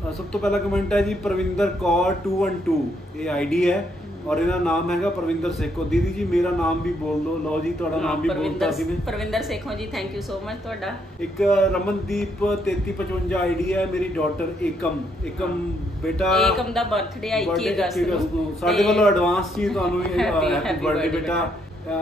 ਸਭ ਤੋਂ ਪਹਿਲਾ ਕਮੈਂਟ ਹੈ ਜੀ ਪ੍ਰਵਿੰਦਰ ਕੌਰ 212 ਇਹ ਆਈਡੀ ਹੈ ਔਰ ਇਹਦਾ ਨਾਮ ਹੈਗਾ ਪ੍ਰਵਿੰਦਰ ਸੇਖੋ। ਦੀਦੀ ਜੀ ਮੇਰਾ ਨਾਮ ਵੀ ਬੋਲ ਦਿਓ। ਲਓ ਜੀ ਤੁਹਾਡਾ ਨਾਮ ਵੀ ਬੋਲਤਾ ਸੀ ਨੇ ਪਰਵਿੰਦਰ ਸੇਖੋਂ ਜੀ ਥੈਂਕ ਯੂ ਸੋ ਮਚ ਤੁਹਾਡਾ। ਇੱਕ ਰਮਨਦੀਪ 3355 ਆਈਡੀ ਹੈ ਮੇਰੀ ਡਾਟਰ ਏਕਮ। ਏਕਮ ਬੇਟਾ ਏਕਮ ਦਾ ਬਰਥਡੇ ਆ 21 birthday ਅਗਸਤ ਨੂੰ। ਸਾਡੇ ਵੱਲੋਂ ਐਡਵਾਂਸ ਜੀ ਤੁਹਾਨੂੰ ਹੈਪੀ ਬਰਥਡੇ ਬੇਟਾ।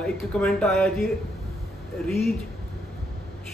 ਇੱਕ ਕਮੈਂਟ ਆਇਆ ਜੀ ਰੀਜ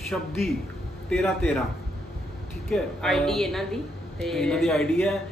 ਸ਼ਬਦੀ 13 13 ਠੀਕ ਹੈ? ਆਈਡੀ ਇਹਨਾਂ ਦੀ। ਤੇ ਇਹਨਾਂ ਦੀ ਆਈਡੀ ਹੈ।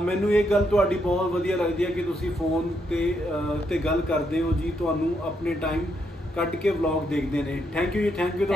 ਮੈਨੂੰ ਇਹ ਗੱਲ ਤੁਹਾਡੀ ਬਹੁਤ ਵਧੀਆ ਲੱਗਦੀ ਹੈ ਕਿ ਤੁਸੀਂ ਫੋਨ ਤੇ ਤੇ ਗੱਲ ਕਰਦੇ ਹੋ ਜੀ। ਤੁਹਾਨੂੰ ਆਪਣੇ ਟਾਈਮ ਕੱਢ ਕੇ ਵਲੌਗ ਦੇਖਦੇ ਨੇ। ਥੈਂਕ ਯੂ ਜੀ ਥੈਂਕ ਯੂ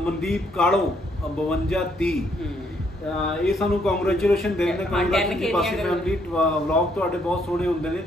ਮਨਦੀਪ ਕਾਲੋ 5230 ਹਮ, ਅਹ, ਇਹ ਸਾਨੂੰ ਕੰਗ੍ਰੈਚੁਲੇਸ਼ਨ ਦੇ ਨੇ ਹਾਂ, 10K ਦੀਆਂ ਪਾਸੀ। ਫੈਮਿਲੀ ਵਲੌਗ ਤੁਹਾਡੇ ਬਹੁਤ ਸੋਹਣੇ ਹੁੰਦੇ ਨੇ।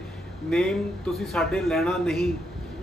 ਨੇਮ ਤੁਸੀਂ ਸਾਡੇ ਲੈਣਾ ਨਹੀਂ।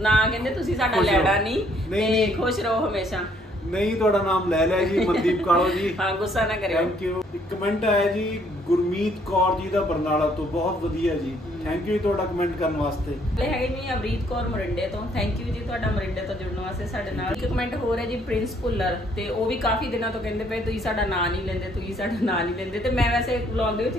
ਨਾ ਕਹਿੰਦੇ ਤੁਸੀਂ ਸਾਡਾ। ਲੈਣਾ ਨਹੀਂ। ਤੇ। ਖੁਸ਼ ਰਹੋ ਹਮੇਸ਼ਾ। ਨਹੀਂ ਤੁਹਾਡਾ ਨਾਮ ਲੈ ਲਿਆ ਜੀ ਮਨਦੀਪ ਕਾਲੋ ਜੀ। ਹਾਂ ਗੁੱਸਾ ਨਾ ਕਰਿਓ। ਥੈਂਕ ਯੂ ਇੱਕ ਕਮੈਂਟ ਆਇਆ ਜੀ ਗੁਰਮੀਤ ਕੌਰ ਜੀ ਦਾ ਬਰਨਾਲਾ ਤੋਂ। ਬਹੁਤ ਵਧੀਆ ਜੀ। ਥੈਂਕ ਯੂ ਤੁਹਾਡਾ ਕਮੈਂਟ ਕਰਨ ਵਾਸਤੇ। ਲੈ ਹੈਗੇ ਜੀ ਅਮਰੀਤ ਕੌਰ ਮਰਿੰਡੇ ਤੋਂ। ਥੈਂਕ ਯੂ ਜੀ ਤੁਹਾਡਾ ਮਰਿੰਡੇ ਤੋਂ ਜੁੜਨ ਵਾਸਤੇ ਸਾਡੇ ਨਾਲ। ਇੱਕ ਕਮੈਂਟ ਹੋਰ ਹੈ ਜੀ ਪ੍ਰਿੰਸ ਭੁੱਲਰ। ਤੇ ਉਹ ਵੀ ਕਾਫੀ ਦਿਨਾਂ ਤੋਂ ਕਹਿੰਦੇ ਪਏ ਤੁਸੀਂ ਸਾਡਾ ਨਾਂ ਨਹੀਂ ਲੈਂਦੇ ਤੁਸੀਂ ਸਾਡਾ ਨਾਂ ਨਹੀਂ ਲੈਂਦੇ। ਤੇ ਮੈਂ ਵੈਸੇ ਵਲੌਗ ਦੇ ਵਿੱਚ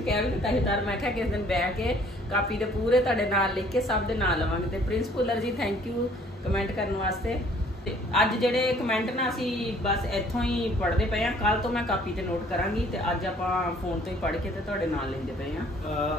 ਕਹਿ ਵੀ ਦਿੱਤਾ ਸੀ ਤਾਰ ਮੈਂ ਕਿਹਾ ਕਿਸ ਦਿਨ ਬਹਿ ਕੇ ਕਾਪੀ ਦੇ ਪੂਰੇ ਤੁਹਾਡੇ ਨਾਲ ਲਿਖ ਕੇ ਸਭ ਦੇ ਨਾਂ ਲਵਾਂਗੇ। ਤੇ ਪ੍ਰਿੰਸ ਭੁੱਲਰ ਜੀ ਥੈਂਕ ਯੂ ਕਮੈਂਟ ਕਰਨ ਵਾਸਤੇ। ਤੇ ਅੱਜ ਜਿਹੜੇ ਕਮੈਂਟ ਨਾ ਅਸੀਂ ਬਸ ਇੱਥੋਂ ਹੀ ਪੜ੍ਹਦੇ ਪਏ ਆ ਕੱਲ ਤੋਂ ਮੈਂ ਕਾਪੀ ਤੇ ਨੋਟ ਕਰਾਂਗੀ ਤੇ ਅੱਜ ਆਪਾਂ ਫੋਨ ਤੋਂ ਹੀ ਪੜ੍ਹ ਕੇ ਤੇ ਤੁਹਾਡੇ ਨਾਲ ਲੈਂਦੇ ਪਏ ਆ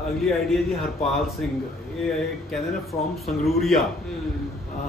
ਅਗਲੀ ਆਈਡੀ ਹੈ ਜੀ ਹਰਪਾਲ ਸਿੰਘ। ਇਹ ਕਹਿੰਦੇ ਨੇ ਫਰੋਮ ਸੰਗਰੂਰੀਆ।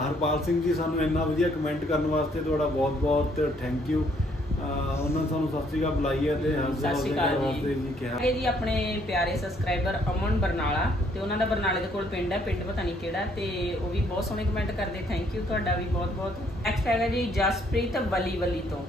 ਹਰਪਾਲ ਸਿੰਘ ਜੀ ਸਾਨੂੰ ਇੰਨਾ ਵਧੀਆ ਕਮੈਂਟ ਕਰਨ ਵਾਸਤੇ ਤੁਹਾਡਾ ਬਹੁਤ ਬਹੁਤ ਥੈਂਕ ਯੂ ਉਹਨਾਂ ਸਾਨੂੰ ਸਤਿ ਸ਼੍ਰੀ ਅਕਾਲ ਬੁਲਾਈ ਹੈ ਤੇ ਸਤਿ ਸ਼੍ਰੀ ਅਕਾਲ ਜੀ। ਜੀ। ਕਿਹਾ ਇਹ ਜੀ ਆਪਣੇ ਪਿਆਰੇ ਸਬਸਕ੍ਰਾਈਬਰ ਅਮਨ ਬਰਨਾਲਾ ਤੇ ਉਹਨਾਂ ਦਾ ਬਰਨਾਲੇ ਦੇ ਕੋਲ ਪਿੰਡ ਹੈ ਪਿੰਡ ਪਤਾ ਨਹੀਂ ਕਿਹੜਾ ਤੇ ਉਹ ਵੀ ਬਹੁਤ ਸੋਹਣੇ ਕਮੈਂਟ ਕਰਦੇ ਥੈਂਕ ਯੂ ਤੁਹਾਡਾ ਵੀ ਬਹੁਤ ਬਹੁਤ। ਨੈਕਸਟ ਹੈਗਾ ਜੀ ਜਸਪ੍ਰੀਤ ਬਲੀ ਬਲੀ ਤੋਂ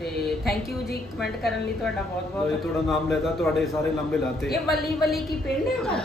ਤੇ ਥੈਂਕ ਯੂ ਜੀ ਕਮੈਂਟ ਕਰਨ ਲਈ ਤੁਹਾਡਾ ਬਹੁਤ ਬਹੁਤ। ਤੁਹਾਡਾ ਨਾਮ ਲੈਤਾ ਤੁਹਾਡੇ ਸਾਰੇ ਲੰਬੇ ਲਾਤੇ। ਇਹ ਬਲੀ ਬਲੀ ਕੀ ਪਿੰਡ ਹੈਗਾ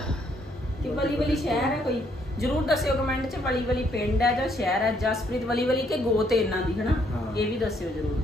ਕਿ ਬਲੀ ਬਲੀ ਸ਼ਹਿਰ ਹੈ ਕੋਈ? ਜਰੂਰ ਦੱਸਿਓ ਕਮੈਂਟ 'ਚ ਬਲੀ ਬਲੀ ਪਿੰਡ ਹੈ ਜਾਂ ਸ਼ਹਿਰ ਹੈ ਜਸਪ੍ਰੀਤ ਬਲੀ ਬਲੀ ਕੇ ਗੋਤ ਹੈ ਇਹਨਾਂ ਦੀ ਹਨਾ? ਹਾਂ। ਇਹ ਵੀ ਦੱਸਿਓ ਜਰੂਰ।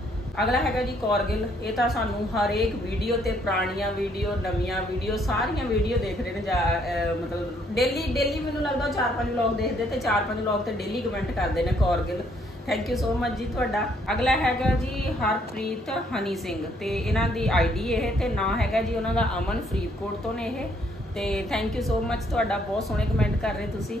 ਅਗਲਾ ਹੈਗਾ ਜੀ ਕੋਰਗਿਲ। ਇਹ ਤਾਂ ਸਾਨੂੰ ਹਰੇਕ ਵੀਡੀਓ ਤੇ ਪੁਰਾਣੀਆਂ ਵੀਡੀਓ, ਨਵੀਆਂ ਵੀਡੀਓ, ਸਾਰੀਆਂ ਵੀਡੀਓ ਦੇਖ ਰਹੇ ਨੇ ਜਾਂ ਮਤਲਬ ਡੇਲੀ ਡੇਲੀ ਮੈਨੂੰ ਲੱਗਦਾ ਉਹ ਚਾਰ ਪੰਜ ਵਲੌਗ ਦੇਖਦੇ ਤੇ ਚਾਰ ਪੰਜ ਵਲੌਗ ਤੇ ਡੇਲੀ ਕਮੈਂਟ ਕਰਦੇ ਨੇ ਕੋਰਗਿਲ। ਥੈਂਕ ਯੂ ਸੋ ਮਚ ਜੀ ਤੁਹਾਡਾ। ਅਗਲਾ ਹੈਗਾ ਜੀ ਹਰਪ੍ਰੀਤ ਹਨੀ ਸਿੰਘ ਤੇ ਇਹਨਾਂ ਦੀ ਆਈਡੀ ਇਹ ਤੇ ਨਾਂ ਹੈਗਾ ਜੀ ਉਹਨਾਂ ਦਾ ਅਮਨ ਫਰੀਦਕੋਟ ਤੋਂ ਨੇ ਇਹ। ਤੇ ਥੈਂਕ ਯੂ ਸੋ ਮਚ ਤੁਹਾਡਾ, ਬਹੁਤ ਸੋਹਣੇ ਕਮੈਂਟ ਕਰ ਰਹੇ ਤੁਸੀਂ।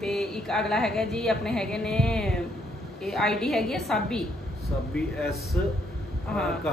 ਤੇ ਇੱਕ ਅਗਲਾ ਹੈਗਾ ਜੀ, ਆਪਣੇ ਹੈਗੇ ਨੇ, ਇਹ ਆਈਡੀ ਹੈਗੀ ਹੈ ਸਾਬੀ। ਸਾਬੀ ਐਸ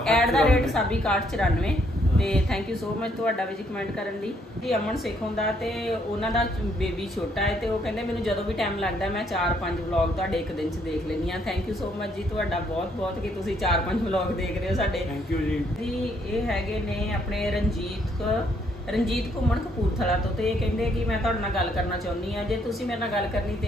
ਐਡ ਦਾ ਰੇਟ ਸਾਬੀ 6194 ਤੇ ਥੈਂਕ ਯੂ ਸੋ ਮਚ ਤੁਹਾਡਾ ਵੀ ਜੀ ਕਮੈਂਟ ਕਰਨ ਲਈ ਜੀ ਅਮਨ ਸੇਖ ਹੁੰਦਾ ਤੇ ਉਹਨਾਂ ਦਾ ਬੇਬੀ ਛੋਟਾ ਹੈ ਤੇ ਉਹ ਕਹਿੰਦੇ ਮੈਨੂੰ ਜਦੋਂ ਵੀ ਟਾਈਮ ਲੱਗਦਾ ਮੈਂ 4-5 ਵਲੌਗ ਤੁਹਾਡੇ ਇੱਕ ਦਿਨ ਚ ਦੇਖ ਲੈਂਦੀ ਆ ਥੈਂਕ ਯੂ ਸੋ ਮਚ ਜੀ ਤੁਹਾਡਾ ਬਹੁਤ ਬਹੁਤ ਕਿ ਤੁਸੀਂ 4-5 ਵਲੌਗ ਦੇਖ ਰਹੇ ਹੋ ਸਾਡੇ। ਥੈਂਕ ਯੂ ਜੀ। ਜੀ ਇਹ ਹੈਗੇ ਨੇ ਆਪਣੇ ਰਣਜੀਤ ਕ- ਰਣਜੀਤ ਘੁੰਮਣ ਕਪੂਰਥਲਾ ਤੋਂ ਤੇ ਇਹ ਕਹਿੰਦੇ ਕਿ ਮੈਂ ਤੁਹਾਡੇ ਨਾਲ ਗੱਲ ਕਰਨਾ ਚਾਹੁੰਦੀ ਆ ਜੇ ਤੁਸੀਂ ਮੇਰੇ ਨਾਲ ਗੱਲ ਕਰਨੀ ਤੇ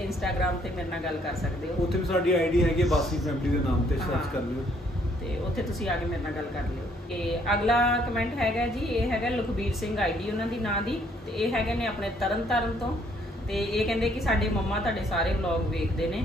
ਇੰਸਟਾਗ੍ਰam ਤੇ ਮੇਰੇ ਨਾਲ ਗੱਲ ਕਰ ਸਕਦੇ ਹੋ। ਉੱਥੇ ਵੀ ਸਾਡੀ ਆਈਡੀ ਹੈਗੀ ਬਾਸੀ ਫੈਮਿਲੀ ਦੇ ਨਾਮ ਤੇ ਸਰਚ। ਕਰ ਲਿਓ। ਤੇ ਉੱਥੇ ਤੁਸੀਂ ਆ ਕੇ ਮੇਰੇ ਨਾਲ ਗੱਲ ਕਰ ਲਿਓ। ਤੇ ਅਗਲਾ ਕਮੈਂਟ ਹੈਗਾ ਜੀ ਇਹ ਹੈਗਾ ਲਖਬੀਰ ਸਿੰਘ ਆਈਡੀ ਉਹਨਾਂ ਦੀ ਨਾਂ ਦੀ। ਤੇ ਇਹ ਹੈਗੇ ਨੇ ਆਪਣੇ ਤਰਨ ਤਾਰਨ ਤੋਂ। ਤੇ ਇਹ ਕਹਿੰਦੇ ਕਿ ਸਾਡੇ ਮੰਮਾ ਤੁਹਾਡੇ ਸਾਰੇ ਵਲੌਗ ਵੇਖਦੇ ਨੇ।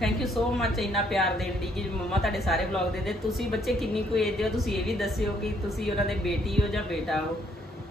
ਥੈਂਕ ਯੂ ਸੋ ਮਚ ਇੰਨਾ ਪਿਆਰ ਦੇਣ ਲਈ ਕਿ ਮੰਮਾ ਤੁਹਾਡੇ ਸਾਰੇ ਵਲੌਗ ਦੇਖਦੇ ਤੁਸੀਂ ਬੱਚੇ ਕਿੰਨੀ ਕੁ ਏਜ ਦੇ ਹੋ? ਤੁਸੀਂ ਇਹ ਵੀ ਦੱਸਿਓ ਕਿ ਤੁਸੀਂ ਉਹਨਾਂ ਦੇ ਬੇਟੀ ਹੋ ਜਾਂ ਬੇਟਾ ਹੋ?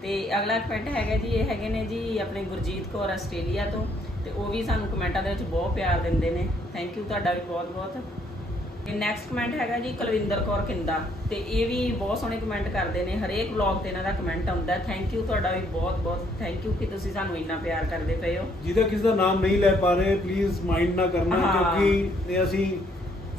ਤੇ ਅਗਲਾ ਕਮੈਂਟ ਹੈਗਾ ਜੀ ਇਹ ਹੈਗੇ ਨੇ ਜੀ ਆਪਣੇ ਗੁਰਜੀਤ ਕੌਰ ਆਸਟ੍ਰੇਲੀਆ ਤੋਂ ਤੇ ਉਹ ਵੀ ਸਾਨੂੰ ਕਮੈਂਟਾਂ ਦੇ ਵਿੱਚ ਬਹੁਤ ਪਿਆਰ ਦਿੰਦੇ ਨੇ। ਥੈਂਕ ਯੂ ਤੁਹਾਡਾ ਵੀ ਬਹੁਤ ਬਹੁਤ। ਤੇ ਨੈਕਸਟ ਕਮੈਂਟ ਹੈਗਾ ਜੀ ਕੁਲਵਿੰਦਰ ਕੌਰ ਕਿੰਦਾ। ਤੇ ਇਹ ਵੀ ਬਹੁਤ ਸੋਹਣੇ ਕਮੈਂਟ ਕਰਦੇ ਨੇ ਹਰੇਕ ਵਲੌਗ ਤੇ ਇਹਨਾਂ ਦਾ ਕਮੈਂਟ ਆਉਂਦਾ। ਥੈਂਕ ਯੂ ਤੁਹਾਡਾ ਵੀ ਬਹੁਤ ਬਹੁਤ। ਥੈਂਕ ਯੂ ਕਿ ਤੁਸੀਂ ਸਾਨੂੰ ਇੰਨਾ ਪਿਆਰ ਕਰਦੇ ਪਏ ਹੋ। ਜਿਹਦਾ ਕਿਸੇ ਦਾ ਨਾਮ ਨਹੀਂ ਲੈ ਪਾ ਰਹੇ ਪਲੀਜ਼ ਮਾਈਂਡ ਨਾ ਕਰਨਾ। ਕਿਉਂਕਿ ਅਸੀਂ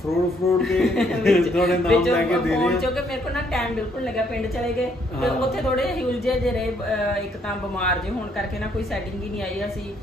ਫਰੋਡ ਫਰੋਡ ਕੇ ਤੁਹਾਡੇ ਨਾਮ ਲੈ ਕੇ ਦੇ ਰਹੇ ਚੋਂ ਹਾਂ ਕਿ ਮੇਰੇ ਕੋਲ ਨਾ ਟਾਈਮ ਬਿਲਕੁਲ ਲੱਗਾ ਪਿੰਡ ਚਲੇ ਗਏ। ਤੇ। ਉੱਥੇ ਥੋੜੇ ਜਿਹੇ ਉਲਝੇ ਜਿਹੇ ਰਹੇ ਇੱਕ ਤਾਂ ਬਿਮਾਰ ਜੇ ਹੋਣ ਕਰਕੇ ਨਾ ਕੋਈ ਸੈਟਿੰਗ ਹੀ ਨਹੀਂ ਆਈ। ਅਸੀਂ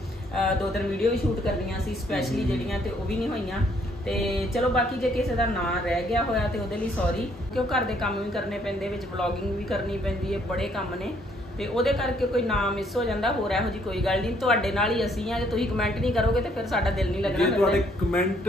ਦੋ ਤਿੰਨ ਵੀਡੀਓ ਵੀ ਸ਼ੂਟ ਕਰਨੀਆਂ ਸੀ ਸਪੈਸ਼ਲੀ। ਜਿਹੜੀਆਂ ਤੇ ਉਹ ਵੀ ਨਹੀਂ ਹੋਈਆਂ। ਤੇ ਚਲੋ ਬਾਕੀ ਜੇ ਕਿਸੇ ਦਾ ਨਾਂ ਰਹਿ ਗਿਆ ਹੋਇਆ ਤੇ ਉਹਦੇ ਲਈ ਸੌਰੀ ਕਿਉਂ ਘਰ ਦੇ ਕੰਮ ਵੀ ਕਰਨੇ ਪੈਂਦੇ ਵਿੱਚ ਵਲੌਗਿੰਗ ਵੀ ਕਰਨੀ ਪੈਂਦੀ ਹੈ ਬੜੇ ਕੰਮ ਨੇ। ਤੇ ਉਹਦੇ ਕਰਕੇ ਕੋਈ ਨਾਮ ਮਿਸ ਹੋ ਜਾਂਦਾ ਹੋਰ ਇਹੋ ਜੀ ਕੋਈ ਗੱਲ ਨਹੀਂ। ਤੁਹਾਡੇ ਨਾਲ ਹੀ ਅਸੀਂ ਆ ਜੇ ਤੁਸੀਂ ਕਮੈਂਟ ਨਹੀਂ ਕਰੋਗੇ ਤੇ ਫਿਰ ਸਾਡਾ ਦਿਲ ਨਹੀਂ ਲੱਗਣਾ ਜੇ ਤੁਹਾਡੇ ਤੇ- ਕਮੈਂਟ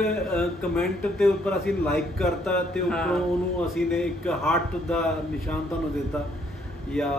ਕਮੈਂਟ ਦੇ ਉੱਪਰ ਅਸੀਂ ਲਾਈਕ ਕਰਤਾ ਤੇ। ਉੱਪਰੋਂ ਉਹਨੂੰ ਅਸੀਂ ਨੇ ਇੱਕ ਹਾਰਟ ਦਾ ਨਿਸ਼ਾਨ ਤੁਹਾਨੂੰ ਦਿੱਤਾ। ਜਾਂ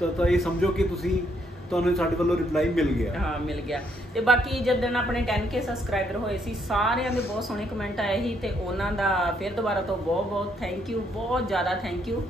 ਤਾਂ ਤਾਂ ਇਹ ਸਮਝੋ ਕਿ ਤੁਸੀਂ ਤੁਹਾਨੂੰ ਸਾਡੇ ਵੱਲੋਂ ਰਿਪਲਾਈ ਮਿਲ ਗਿਆ। ਹਾਂ ਮਿਲ ਗਿਆ। ਤੇ ਬਾਕੀ ਜਦੋਂ ਆਪਣੇ 10k ਸਬਸਕ੍ਰਾਈਬਰ ਹੋਏ ਸੀ ਸਾਰਿਆਂ ਦੇ ਬਹੁਤ ਸੋਹਣੇ ਕਮੈਂਟ ਆਏ ਸੀ ਤੇ ਉਹਨਾਂ ਦਾ ਫਿਰ ਦੁਬਾਰਾ ਤੋਂ ਬਹੁਤ ਬਹੁਤ ਥੈਂਕ ਯੂ ਬਹੁਤ ਜ਼ਿਆਦਾ ਥੈਂਕ ਯੂ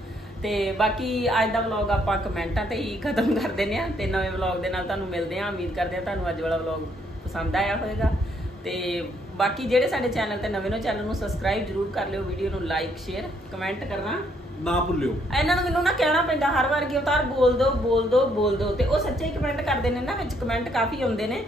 ਤੇ ਬਾਕੀ ਅੱਜ ਦਾ ਵਲੌਗ ਆਪਾਂ ਕਮੈਂਟਾਂ ਤੇ ਹੀ ਖਤਮ ਕਰ ਦਿੰਦੇ ਆ ਤੇ ਨਵੇਂ ਵਲੌਗ ਦੇ ਨਾਲ ਤੁਹਾਨੂੰ ਮਿਲਦੇ ਆ ਉਮੀਦ ਕਰਦੇ ਆ ਤੁਹਾਨੂੰ ਅੱਜ ਵਾਲਾ ਵਲੌਗ ਪਸੰਦ ਆਇਆ ਹੋਵੇਗਾ। ਤੇ ਬਾਕੀ ਜਿਹੜੇ ਸਾਡੇ ਚੈਨਲ ਤੇ ਨਵੇਂ ਨੇ ਚੈਨਲ ਨੂੰ ਸਬਸਕ੍ਰਾਈਬ ਜਰੂਰ ਕਰ ਲਿਓ ਵੀਡੀਓ ਨੂੰ ਲਾਈਕ ਸ਼ੇਅਰ ਕਮੈਂਟ ਕਰਨਾ। ਨਾ ਭੁੱਲਿਓ। ਇਹਨਾਂ ਨੂੰ ਮੈਨੂੰ ਨਾ ਕਹਿਣਾ ਪੈਂਦਾ ਹਰ ਵਾਰ ਕਿ ਉਤਾਰ ਬੋਲ ਦੋ ਬੋਲ ਦੋ ਬੋਲ ਦੋ ਤੇ ਉਹ ਸੱਚੇ ਹੀ ਕਮੈਂਟ ਕਰਦੇ ਨੇ ਨਾ ਵਿੱਚ ਕਮੈਂਟ ਕਾਫੀ ਆਉਂਦੇ ਨੇ।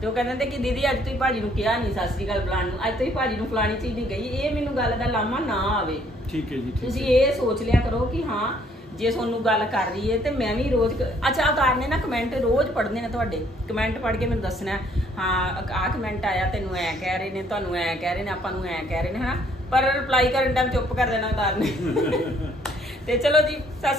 ਤੇ ਉਹ ਕਹਿੰਦੇ ਨੇ ਕਿ ਦੀਦੀ ਅੱਜ ਤੁਸੀਂ ਭਾਜੀ ਨੂੰ ਕਿਹਾ ਨਹੀਂ ਸਤਿ ਸ੍ਰੀ ਅਕਾਲ ਬੁਲਾਉਣ ਨੂੰ। ਅੱਜ ਤੁਸੀਂ ਭਾਜੀ ਨੂੰ ਫਲਾਣੀ ਚੀਜ਼ ਨਹੀਂ ਗਈ ਇਹ ਮੈਨੂੰ ਗੱਲ ਦਾ ਲਾਮਾ ਨਾ ਆਵੇ। ਠੀਕ ਹੈ ਜੀ ਠੀਕ ਤੁਸੀਂ ਇਹ ਸੋਚ ਲਿਆ ਕਰੋ ਕਿ ਹਾਂ ਜੇ ਤੁਹਾਨੂੰ ਗੱਲ ਕਰ ਰਹੀ ਹੈ ਤੇ ਮੈਂ ਵੀ ਰੋਜ਼ ਅੱਛਾ ਉਤਾਰਨੇ ਨਾ ਕਮੈਂਟ ਰੋਜ਼ ਪੜ੍ਹਨੇ ਨੇ ਤੁਹਾਡੇ। ਕਮੈਂਟ ਪੜ੍ਹ ਕੇ ਮੈਨੂੰ ਦੱਸਣਾ ਹੈ, ਆਹ ਕਮੈਂਟ ਆਇਆ ਤੈਨੂੰ ਐ ਕਹਿ ਰਹੇ ਨੇ ਤੁਹਾਨੂੰ ਐ ਕਹਿ ਰਹੇ ਨੇ ਆਪਾਂ ਨੂੰ ਐ ਕਹਿ ਰਹੇ ਨੇ ਹਨਾ? ਪਰ ਰਿਪਲਾਈ ਕਰਨ ਟਾਈਮ ਚੁੱਪ ਕਰ ਦੇਣਾ ਉਤਾਰਨੇ ਤੇ ਚਲੋ ਜੀ ਸਤਿ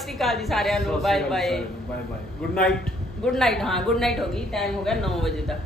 ਸ੍ਰੀ ਅਕਾਲ ਜੀ ਸਾਰਿਆਂ ਨੂੰ bye bye bye bye good night good night ਹਾਂ ਗੁੱਡ ਨਾਈਟ ਹੋ ਗਈ ਟਾਈਮ ਹੋ ਗਿਆ 9 ਵਜੇ ਦਾ